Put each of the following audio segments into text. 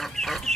ah.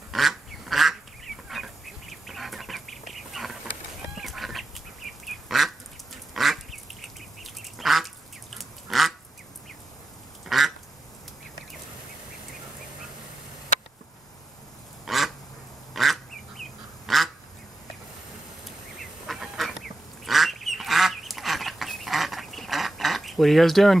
What are you guys doing?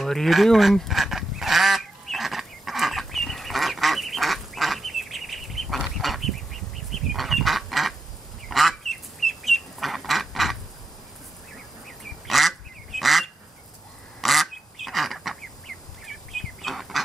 What are you doing?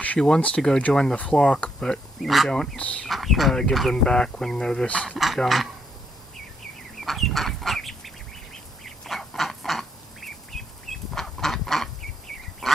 She wants to go join the flock, but we don't uh, give them back when they're this young.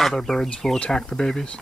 Other birds will attack the babies.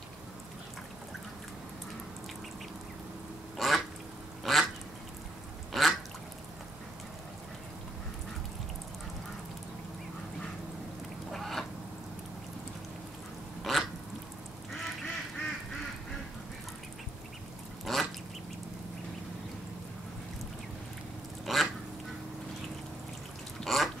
Huh?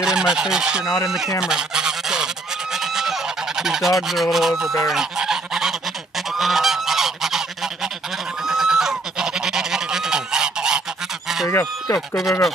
Get in my face. You're not in the camera. Good. These dogs are a little overbearing. There you go. Go, go, go, go.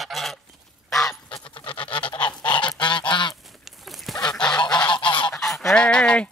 Hey!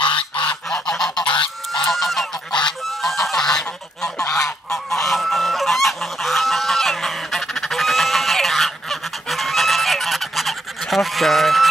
Tough guy.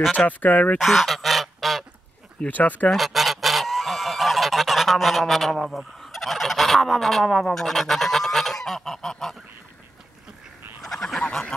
You a tough guy, Richard? You're a tough guy?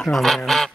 Oh man.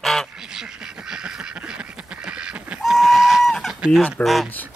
These birds.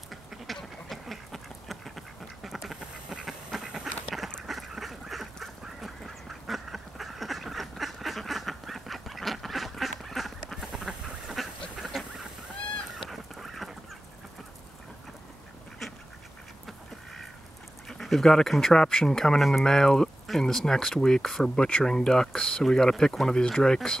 We've got a contraption coming in the mail in this next week for butchering ducks, so we gotta pick one of these drakes.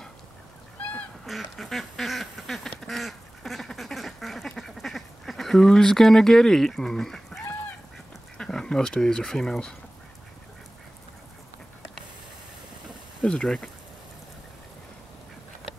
Who's gonna get eaten? Uh, most of these are females. There's a drake.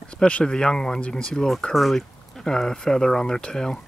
Especially the young ones, you can see the little curly uh, feather on their tail.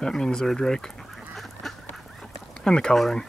That means they're a drake. And the coloring.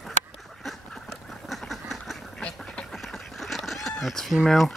That's female.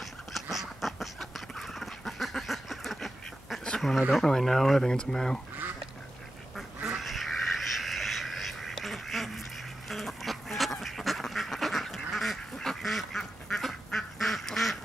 This one I don't really know. I think it's a male.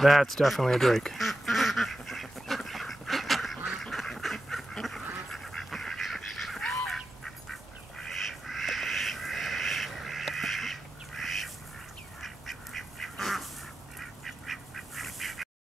That's definitely a drake.